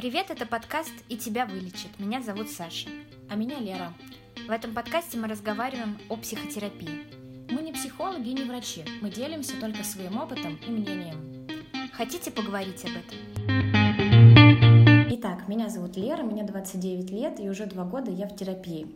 Привет, это подкаст «И тебя вылечит». Меня зовут Саша. А меня Лера. В этом подкасте мы разговариваем о психотерапии. Мы не психологи и не врачи. Мы делимся только своим опытом и мнением. Хотите поговорить об этом? Итак, меня зовут Лера, мне 29 лет, и уже два года я в терапии.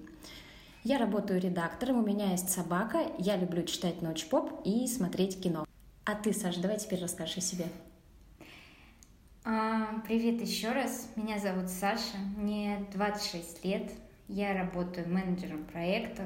Я работаю редактором, у меня есть собака, я люблю читать ночь-поп и смотреть кино. А ты, Саша, давай теперь расскажи о себе. А, привет еще раз, меня зовут Саша, мне 26 лет, я работаю менеджером проектов.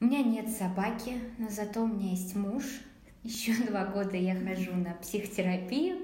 У меня нет собаки, но зато у меня есть муж. Еще два года я хожу на психотерапию.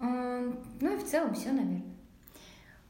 А, ну и в целом все, наверное.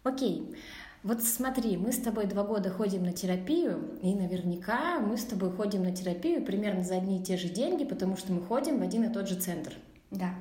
Окей. Вот смотри, мы с тобой два года ходим на терапию, и наверняка мы с тобой ходим на терапию примерно за одни и те же деньги, потому что мы ходим в один и тот же центр. Да.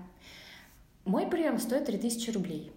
Мой прием стоит 3000 рублей.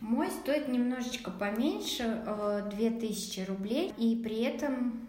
Мой стоит немножечко поменьше, 2000 э, рублей, и при этом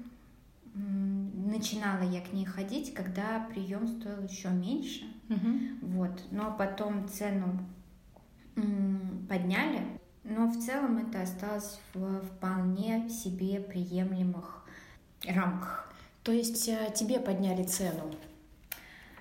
начинала я к ней ходить, когда прием стоил еще меньше. Угу. Вот. Но потом цену подняли, но в целом это осталось в вполне себе приемлемых рамках. То есть э, тебе подняли цену?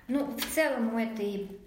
Ну, в целом у этой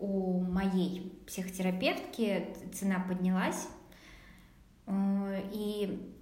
у моей психотерапевтки цена поднялась, э, и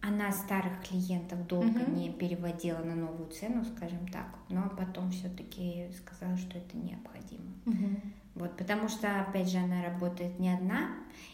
она старых клиентов долго mm-hmm. не переводила на новую цену, скажем так, но потом все-таки сказала, что это необходимо. Mm-hmm. Вот, потому что, опять же, она работает не одна.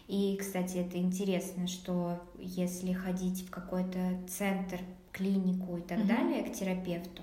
И, кстати, это интересно, что если ходить в какой-то центр, клинику и так mm-hmm. далее к терапевту,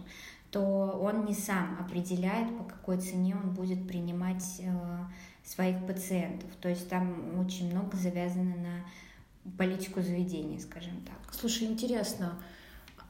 то он не сам определяет, по какой цене он будет принимать э, своих пациентов. То есть там очень много завязано на политику заведения, скажем так. Слушай, интересно,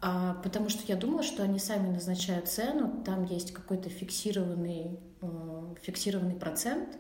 а, потому что я думала, что они сами назначают цену, там есть какой-то фиксированный, э, фиксированный процент,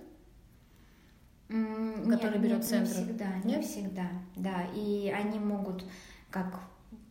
mm, который нет, берет нет, центр. Не всегда, нет? не всегда, да. И они могут как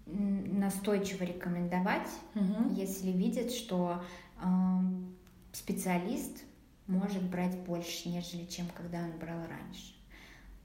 настойчиво рекомендовать, угу. если видят, что э, специалист может брать больше, нежели чем когда он брал раньше.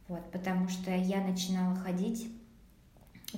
Вот, потому что я начинала ходить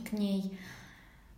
к ней,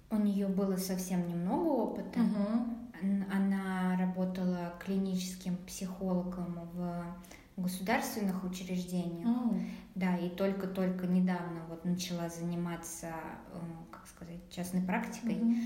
у нее было совсем немного опыта. Угу. Она работала клиническим психологом в государственных учреждениях. Mm. Да, и только-только недавно вот начала заниматься, э, как сказать, частной практикой. Mm-hmm.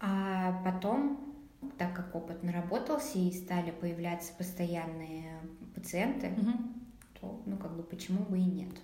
А потом, так как опыт наработался и стали появляться постоянные пациенты, mm-hmm. то, ну, как бы, почему бы и нет.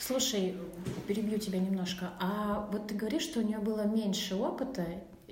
Слушай, перебью тебя немножко. А вот ты говоришь, что у нее было меньше опыта,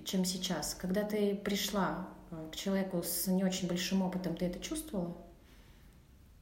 чем сейчас. Когда ты пришла э, к человеку с не очень большим опытом, ты это чувствовала?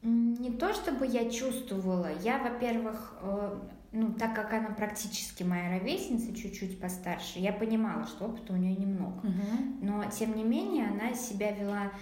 Не то чтобы я чувствовала, я, во-первых, э, ну, так как она практически моя ровесница, чуть-чуть постарше, я понимала, что опыта у нее немного. Угу. Но, тем не менее, она себя вела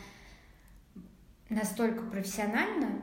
настолько профессионально,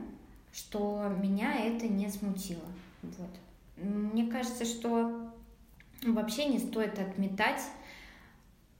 что меня это не смутило. Вот. Мне кажется, что вообще не стоит отметать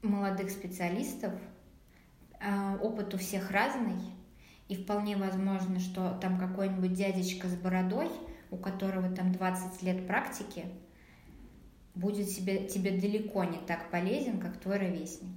молодых специалистов. Э, опыт у всех разный. И вполне возможно, что там какой-нибудь дядечка с бородой, у которого там 20 лет практики, будет себе, тебе далеко не так полезен, как твой ровесник.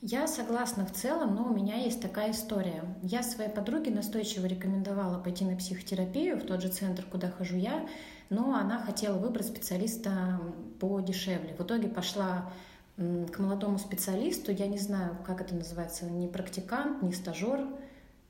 Я согласна в целом, но у меня есть такая история. Я своей подруге настойчиво рекомендовала пойти на психотерапию в тот же центр, куда хожу я, но она хотела выбрать специалиста подешевле. В итоге пошла к молодому специалисту, я не знаю, как это называется, не практикант, не стажер,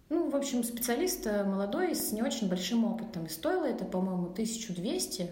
ну, в общем, специалист э, молодой с не очень большим опытом. И стоило это, по-моему, 1200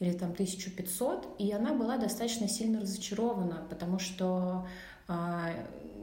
или там 1500, и она была достаточно сильно разочарована, потому что а,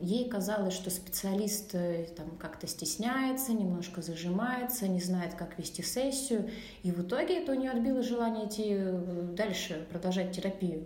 ей казалось, что специалист э, там как-то стесняется, немножко зажимается, не знает, как вести сессию, и в итоге это у нее отбило желание идти э, дальше, продолжать терапию.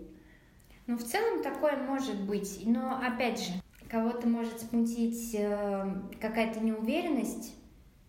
Ну, в целом такое может быть, но опять же, Кого-то может смутить э, какая-то неуверенность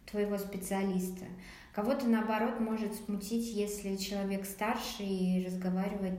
твоего специалиста. Кого-то, наоборот, может смутить, если человек старше и разговаривает,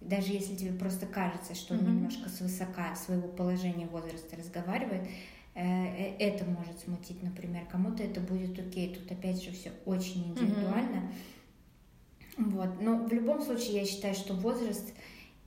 даже если тебе просто кажется, что он mm-hmm. немножко свысока своего положения возраста разговаривает, э, это может смутить, например, кому-то это будет окей. Тут опять же все очень индивидуально. Mm-hmm. Вот. Но в любом случае я считаю, что возраст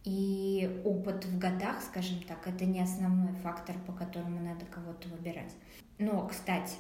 и опыт в годах, скажем так, это не основной фактор, по которому надо кого-то выбирать. Но, кстати,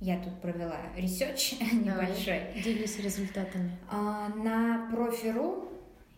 я тут провела research небольшой. Делись результатами. А, на профи.ру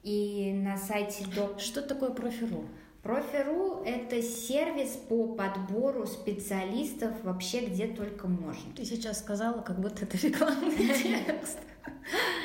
и на сайте Doc. Что такое профи.ру? Профи.ру – это сервис по подбору специалистов вообще где только можно. Ты сейчас сказала, как будто это рекламный текст.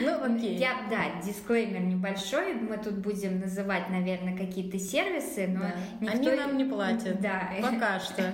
Ну, окей. Я, да, дисклеймер небольшой. Мы тут будем называть, наверное, какие-то сервисы, но да. никто... Они нам не платят. Да. Пока что.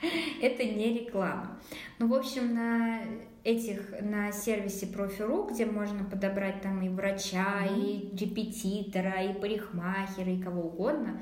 Это не реклама. Ну, в общем, на этих на сервисе Профи.ру, где можно подобрать там и врача, mm-hmm. и репетитора, и парикмахера, и кого угодно.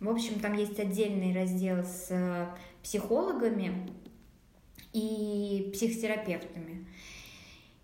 В общем, там есть отдельный раздел с э, психологами и психотерапевтами.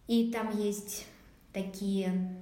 И там есть такие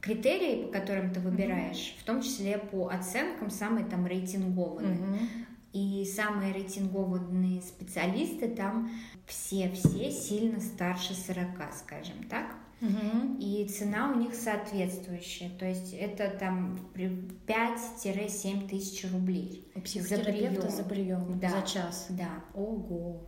критерии, по которым ты выбираешь, mm-hmm. в том числе по оценкам самые там рейтингованные. Mm-hmm. И самые рейтингованные специалисты там все-все сильно старше 40, скажем так. Угу. И цена у них соответствующая. То есть это там 5-7 тысяч рублей. У психотерапевта за прием, за, прием, да. за час? Да. Ого.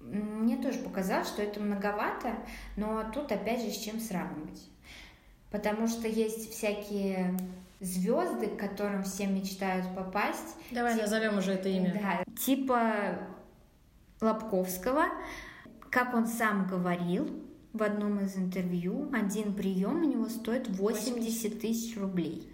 Мне тоже показалось, что это многовато, но тут опять же с чем сравнивать. Потому что есть всякие звезды, к которым все мечтают попасть. Давай типа, назовем уже это имя. Да, типа Лобковского. Как он сам говорил в одном из интервью, один прием у него стоит 80 тысяч рублей.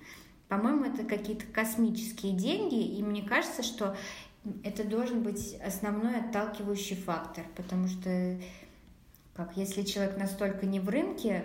По-моему, это какие-то космические деньги, и мне кажется, что это должен быть основной отталкивающий фактор, потому что как если человек настолько не в рынке,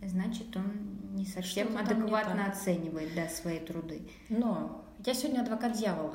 значит он не совсем адекватно оценивает да, свои труды. Но я сегодня адвокат дьявола.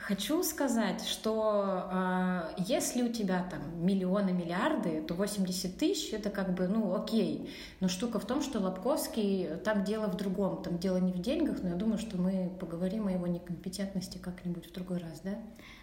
Хочу сказать, что э, если у тебя там миллионы, миллиарды, то 80 тысяч это как бы, ну, окей. Но штука в том, что Лобковский, там дело в другом. Там дело не в деньгах, но я думаю, что мы поговорим о его некомпетентности как-нибудь в другой раз, да?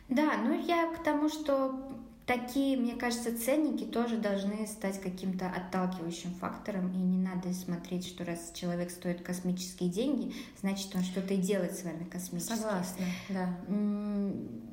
Да, ну я к тому, что такие, мне кажется, ценники тоже должны стать каким-то отталкивающим фактором, и не надо смотреть, что раз человек стоит космические деньги, значит, он что-то и делает с вами космическое. Согласна, да.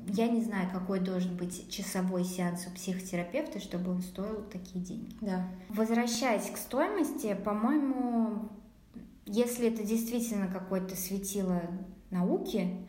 Я не знаю, какой должен быть часовой сеанс у психотерапевта, чтобы он стоил такие деньги. Да. Возвращаясь к стоимости, по-моему, если это действительно какое-то светило науки,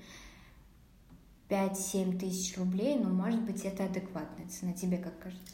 5-7 тысяч рублей, ну, может быть, это адекватная цена. Тебе как кажется?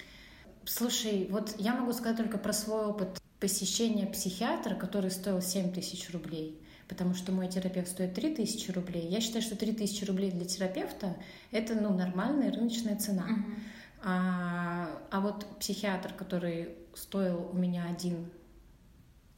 Слушай, вот я могу сказать только про свой опыт посещения психиатра, который стоил 7 тысяч рублей, потому что мой терапевт стоит 3 тысячи рублей. Я считаю, что 3 тысячи рублей для терапевта — это ну, нормальная рыночная цена. Uh-huh. А, а вот психиатр, который стоил у меня один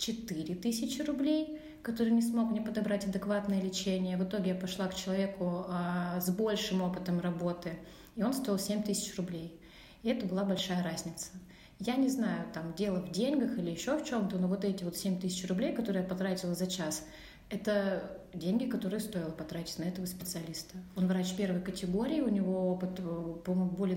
4 тысячи рублей, который не смог мне подобрать адекватное лечение. В итоге я пошла к человеку а, с большим опытом работы, и он стоил 7 тысяч рублей. И это была большая разница. Я не знаю, там дело в деньгах или еще в чем-то, но вот эти вот 7 тысяч рублей, которые я потратила за час, это деньги, которые стоило потратить на этого специалиста. Он врач первой категории, у него опыт, по-моему, более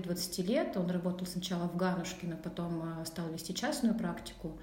20 лет. Он работал сначала в Ганушкино, потом а, стал вести частную практику.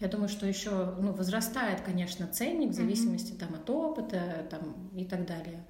Я думаю, что еще ну, возрастает, конечно, ценник в зависимости mm-hmm. там, от опыта там, и так далее.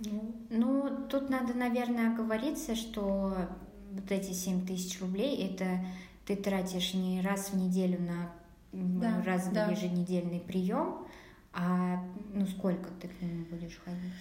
Ну, ну, тут надо, наверное, оговориться, что вот эти 7 тысяч рублей это ты тратишь не раз в неделю на да, разовый да. еженедельный прием, а ну сколько ты к нему будешь ходить?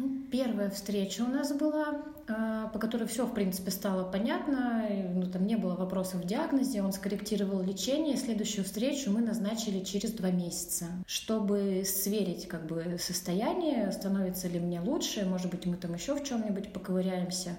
Ну, первая встреча у нас была, а, по которой все, в принципе, стало понятно. Ну, там не было вопросов в диагнозе, он скорректировал лечение. Следующую встречу мы назначили через два месяца, чтобы сверить как бы состояние, становится ли мне лучше, может быть, мы там еще в чем-нибудь поковыряемся.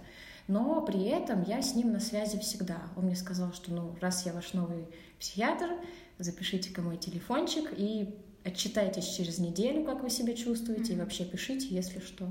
Но при этом я с ним на связи всегда. Он мне сказал, что ну, раз я ваш новый психиатр, запишите-ка мой телефончик и отчитайтесь через неделю, как вы себя чувствуете, mm-hmm. и вообще пишите, если что.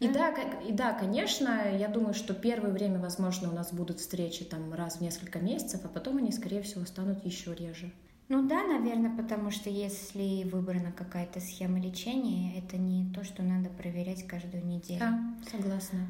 И да, как, и да, конечно, я думаю, что первое время, возможно, у нас будут встречи там раз в несколько месяцев, а потом они, скорее всего, станут еще реже. Ну да, наверное, потому что если выбрана какая-то схема лечения, это не то, что надо проверять каждую неделю. Да, согласна.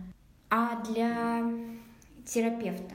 А для терапевта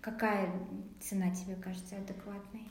какая цена тебе кажется адекватной?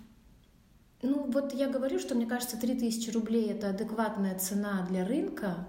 Ну, вот я говорю, что мне кажется, 3000 рублей — это адекватная цена для рынка.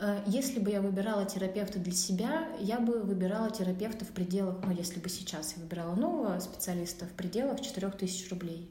Э, если бы я выбирала терапевта для себя, я бы выбирала терапевта в пределах, ну, если бы сейчас я выбирала нового специалиста, в пределах 4000 рублей.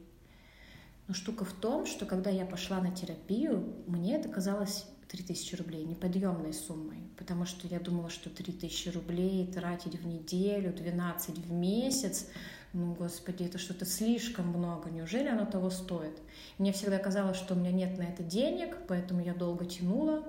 Но штука в том, что когда я пошла на терапию, мне это казалось 3000 рублей неподъемной суммой, потому что я думала, что 3000 рублей тратить в неделю, 12 в месяц, ну, господи, это что-то слишком много, неужели оно того стоит? Мне всегда казалось, что у меня нет на это денег, поэтому я долго тянула,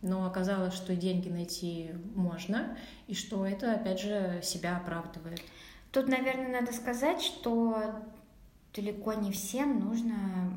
но оказалось, что деньги найти можно, и что это, опять же, себя оправдывает. Тут, наверное, надо сказать, что далеко не всем нужно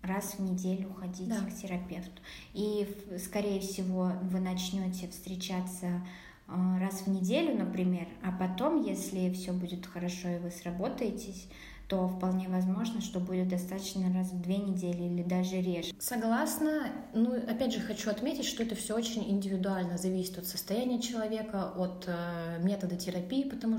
раз в неделю ходить да. к терапевту. И, скорее всего, вы начнете встречаться раз в неделю, например, а потом, если все будет хорошо и вы сработаетесь, то вполне возможно, что будет достаточно раз в две недели или даже реже. Согласна. Ну, опять же, хочу отметить, что это все очень индивидуально, зависит от состояния человека, от э, метода терапии, потому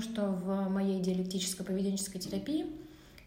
что в моей диалектической поведенческой терапии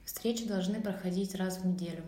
встречи должны проходить раз в неделю.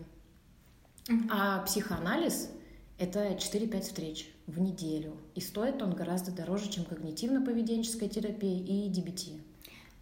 Mm-hmm. А психоанализ — это 4-5 встреч в неделю. И стоит он гораздо дороже, чем когнитивно-поведенческая терапия и DBT.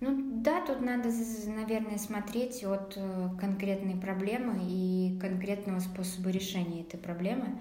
Ну да, тут надо, наверное, смотреть от э, конкретной проблемы и конкретного способа решения этой проблемы.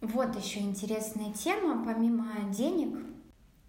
Вот еще интересная тема, помимо денег,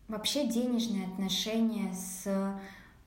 вообще денежные отношения с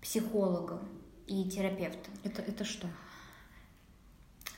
психологом и терапевтом. Это, это что?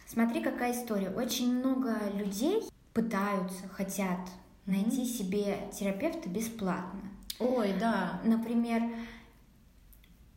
Смотри, какая история. Очень много людей пытаются, хотят найти mm-hmm. себе терапевта бесплатно. Ой, да. Например,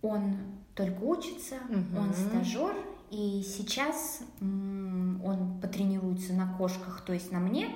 он только учится, mm-hmm. он стажер, и сейчас он потренируется на кошках, то есть на мне,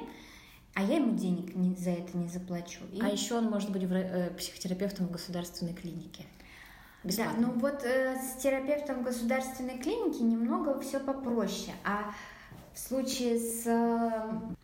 а я ему денег не, за это не заплачу. И... А еще он может быть э, психотерапевтом в государственной клинике. Бесплатно. Да, ну вот э, с терапевтом государственной клинике немного все попроще, а в случае с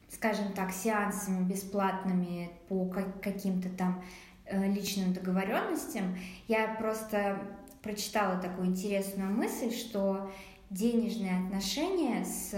скажем так, сеансами бесплатными по каким-то там э, личным договоренностям, я просто прочитала такую интересную мысль, что денежные отношения с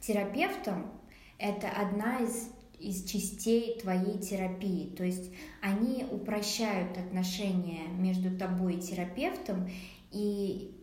терапевтом – это одна из, из частей твоей терапии. То есть они упрощают отношения между тобой и терапевтом, и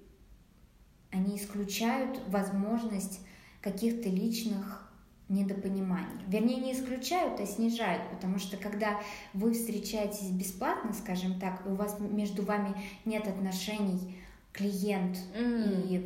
они исключают возможность каких-то личных недопониманий. Вернее, не исключают, а снижают, потому что когда вы встречаетесь бесплатно, скажем так, и у вас между вами нет отношений клиент mm. и,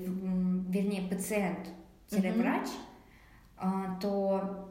вернее, пациент-врач, mm-hmm. то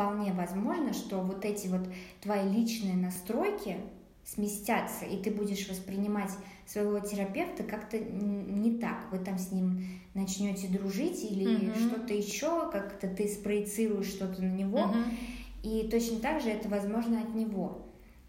вполне возможно, что вот эти вот твои личные настройки сместятся, и ты будешь воспринимать своего терапевта как-то не так. Вы там с ним начнете дружить или mm-hmm. что-то еще, как-то ты спроецируешь что-то на него, mm-hmm. и точно так же это возможно от него.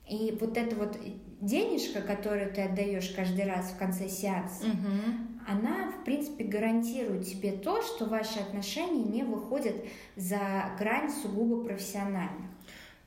И вот эта вот денежка, которую ты отдаешь каждый раз в конце сеанса, mm-hmm. Она, в принципе, гарантирует тебе то, что ваши отношения не выходят за грань сугубо профессиональных.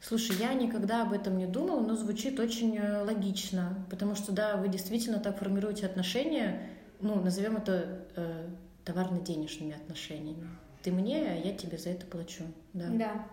Слушай, я никогда об этом не думала, но звучит очень э, логично, потому что, да, вы действительно так формируете отношения, ну, назовем это э, товарно-денежными отношениями. Ты мне, а я тебе за это плачу. Да. Да.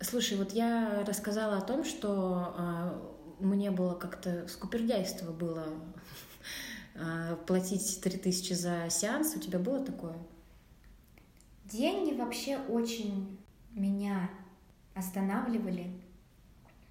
Слушай, вот я рассказала о том, что э, мне было как-то скупердяйство было платить 3000 за сеанс. У тебя было такое? Деньги вообще очень меня останавливали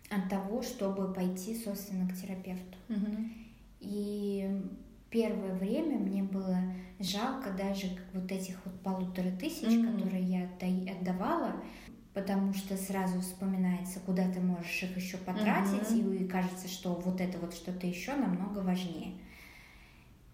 от того, чтобы пойти, собственно, к терапевту. Угу. И первое время мне было жалко даже вот этих вот полутора тысяч, mm которые я отдавала, потому что сразу вспоминается, куда ты можешь их еще потратить, mm и кажется, что вот это вот что-то еще намного важнее.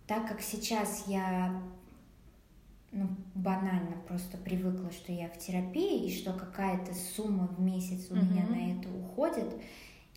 Так как сейчас я ну, банально просто привыкла, что я в терапии, и что какая-то сумма в месяц у mm меня на это уходит,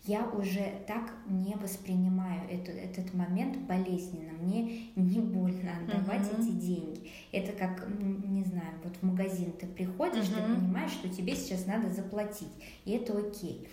я уже так не воспринимаю это, этот момент болезненно. Мне не больно отдавать uh-huh. эти деньги. Это как, не знаю, вот в магазин ты приходишь, uh-huh. ты понимаешь, что тебе сейчас надо заплатить, и это окей.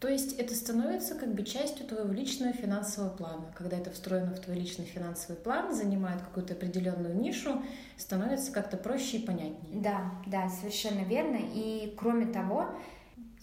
То есть это становится как бы частью твоего личного финансового плана. Когда это встроено в твой личный финансовый план, занимает какую-то определенную нишу, становится как-то проще и понятнее. Да, да, совершенно верно. И кроме того,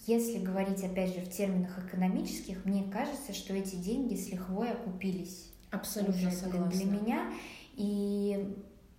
если говорить, опять же, в терминах экономических, мне кажется, что эти деньги с лихвой окупились. Абсолютно уже согласна. Для меня. И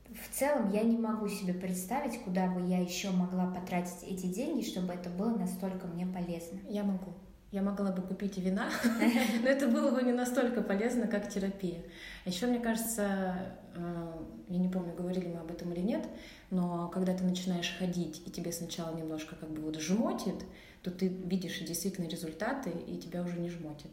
в целом я не могу себе представить, куда бы я еще могла потратить эти деньги, чтобы это было настолько мне полезно. Я могу. Я могла бы купить вина, но это было бы не настолько полезно, как терапия. Еще, мне кажется, э, я не помню, говорили мы об этом или нет, но когда ты начинаешь ходить, и тебе сначала немножко как бы вот жмотит, то ты видишь действительно результаты, и тебя уже не жмотит.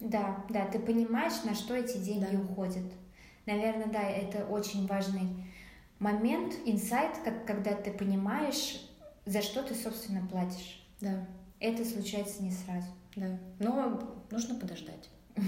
Да, да, ты понимаешь, на что эти деньги да. уходят. Наверное, да, это очень важный момент, инсайт, как, когда ты понимаешь, за что ты, собственно, платишь. Да. Это случается не сразу. Да, но нужно подождать.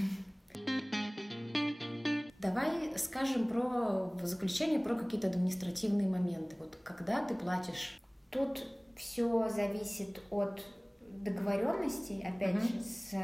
Давай скажем про в заключение про какие-то административные моменты. Вот когда ты платишь? Тут все зависит от договоренности, опять же, с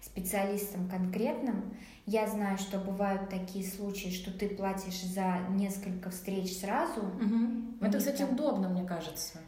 специалистом конкретным. Я знаю, что бывают такие случаи, что ты платишь за несколько встреч сразу. Это, кстати, там... удобно, мне кажется.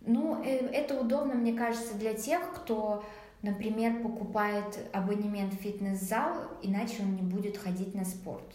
Ну, э, это удобно, мне кажется, для тех, кто, например, покупает абонемент в фитнес-зал, иначе он не будет ходить на спорт.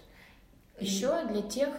Еще для тех,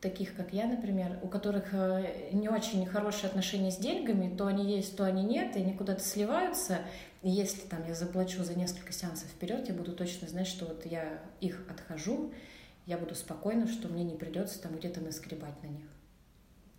таких как я, например, у которых э, не очень хорошие отношения с деньгами, то они есть, то они нет, и они куда-то сливаются. И если там я заплачу за несколько сеансов вперед, я буду точно знать, что вот я их отхожу, я буду спокойна, что мне не придется там где-то наскребать на них.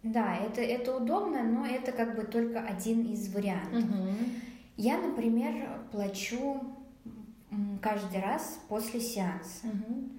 Да, это, это удобно, но это как бы только один из вариантов. Угу. Я, например, плачу каждый раз после сеанса. Угу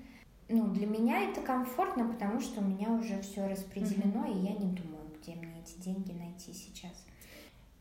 ну, для меня это комфортно, потому что у меня уже все распределено, mm-hmm. и я не думаю, где мне эти деньги найти сейчас.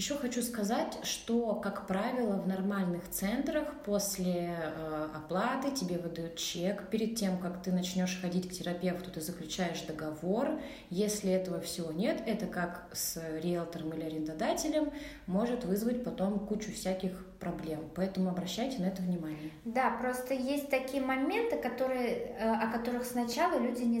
Еще хочу сказать, что, как правило, в нормальных центрах после э, оплаты тебе выдают чек. Перед тем, как ты начнешь ходить к терапевту, ты заключаешь договор. Если этого всего нет, это как с риэлтором или арендодателем может вызвать потом кучу всяких проблем. Поэтому обращайте на это внимание. Да, просто есть такие моменты, которые, э, о которых сначала люди не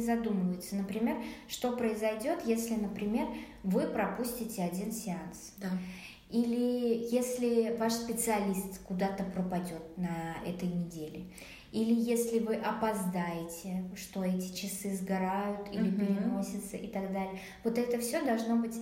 задумываются. Например, что произойдет, если, например, вы пропустите один сеанс. Да. Или если ваш специалист куда-то пропадет на этой неделе. Или если вы опоздаете, что эти часы сгорают или угу. переносятся и так далее. Вот это все должно быть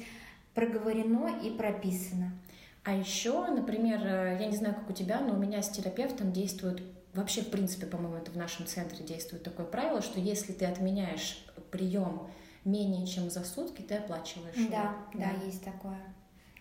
проговорено и прописано. А еще, например, я не знаю, как у тебя, но у меня с терапевтом действует вообще, в принципе, по-моему, это в нашем центре действует такое правило, что если ты отменяешь прием менее чем за сутки, ты оплачиваешь. Да, да, да, есть такое.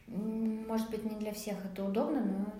Может быть, не для всех это удобно, но...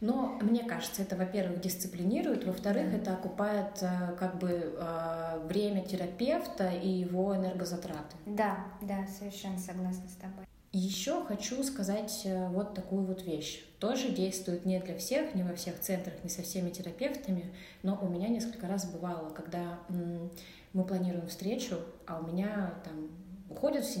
Но мне кажется, это, во-первых, дисциплинирует, во-вторых, да. это окупает э, как бы э, время терапевта и его энергозатраты. Да, да, совершенно согласна с тобой. Еще хочу сказать э, вот такую вот вещь. Тоже действует не для всех, не во всех центрах, не со всеми терапевтами, но у меня несколько раз бывало, когда мы планируем встречу, а у меня там уходят все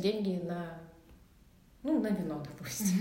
деньги на, ну, на вино, допустим.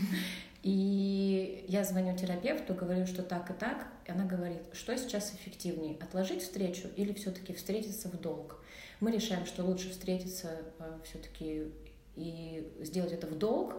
И я звоню терапевту, говорю, что так и так, и она говорит, что сейчас эффективнее, отложить встречу или все-таки встретиться в долг. Мы решаем, что лучше встретиться э, все-таки и сделать это в долг,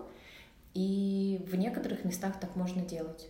и в некоторых местах так можно делать.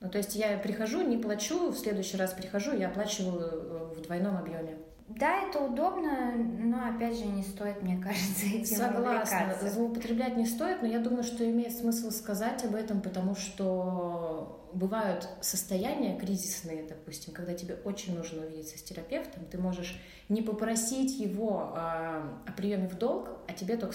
Ну, то есть я прихожу, не плачу, в следующий раз прихожу, я оплачиваю э, в двойном объеме. Да, это удобно, но опять же не стоит, мне кажется, этим Согласна, злоупотреблять не стоит, но я думаю, что имеет смысл сказать об этом, потому что бывают состояния кризисные, допустим, когда тебе очень нужно увидеться с терапевтом, ты можешь не попросить его а, о приеме в долг, а тебе только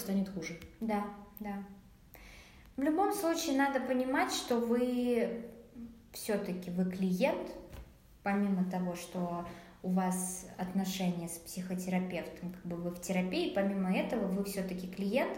станет хуже. Да, да. В любом случае надо понимать, что вы все-таки вы клиент, помимо того, что у вас отношения с психотерапевтом, как бы вы в терапии, помимо этого вы все-таки клиент,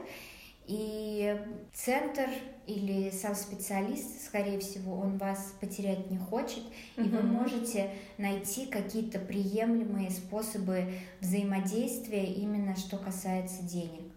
И центр или сам специалист, скорее всего, он вас потерять не хочет, и вы можете найти какие-то приемлемые способы взаимодействия именно что касается денег.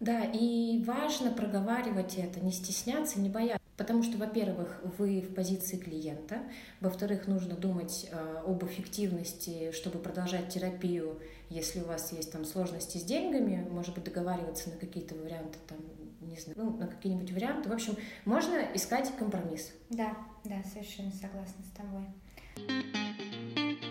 Да, и важно проговаривать это, не стесняться, не бояться. Потому что, во-первых, вы в позиции клиента, во-вторых, нужно думать э, об эффективности, чтобы продолжать терапию, если у вас есть там сложности с деньгами, может быть, договариваться на какие-то варианты, там, не знаю, ну, на какие-нибудь варианты. В общем, можно искать компромисс. Да, да, совершенно согласна с тобой.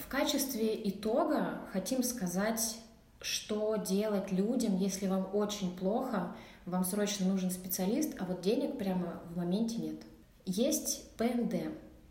В качестве итога хотим сказать, что делать людям, если вам очень плохо, вам срочно нужен специалист, а вот денег прямо в моменте нет. Есть ПНД,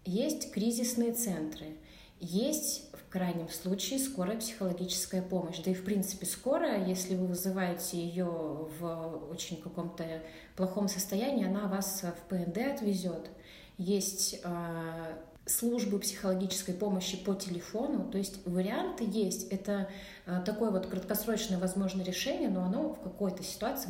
есть кризисные центры, есть в крайнем случае скорая психологическая помощь. Да и в принципе скорая, если вы вызываете ее в очень каком-то плохом состоянии, она вас в ПНД отвезет. Есть а, службы психологической помощи по телефону. То есть варианты есть. Это э, такое вот краткосрочное возможное решение, но оно в какой-то ситуации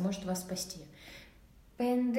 может вас спасти. ПНД,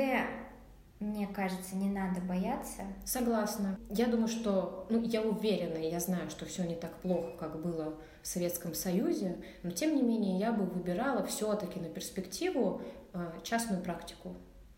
мне кажется, не надо бояться. Согласна. Я думаю, что, ну, я уверена, я знаю, что все не так плохо, как было в Советском Союзе, но тем не менее я бы выбирала все-таки на перспективу э, частную практику.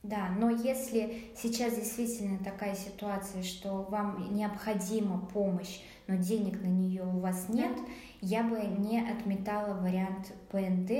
Да, но если сейчас действительно такая ситуация, что вам необходима помощь, но денег на нее у вас нет, я бы не отметала вариант ПНД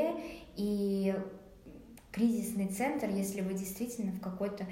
и кризисный центр, если вы действительно в какой-то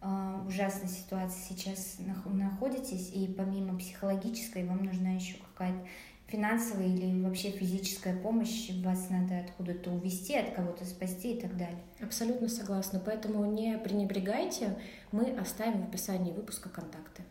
э, ужасной ситуации сейчас находитесь, и помимо психологической вам нужна еще какая-то финансовая или вообще физическая помощь, вас надо откуда-то увести, от кого-то спасти и так далее. Абсолютно согласна. Поэтому не пренебрегайте. Мы оставим в описании выпуска контакты.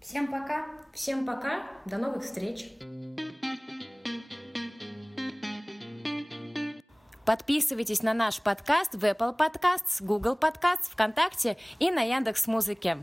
Всем пока! Всем пока! До новых встреч! Подписывайтесь на наш подкаст в Apple Podcasts, Google Podcasts, ВКонтакте и на Яндекс Музыке.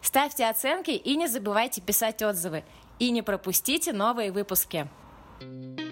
Ставьте оценки и не забывайте писать отзывы. И не пропустите новые выпуски. thank you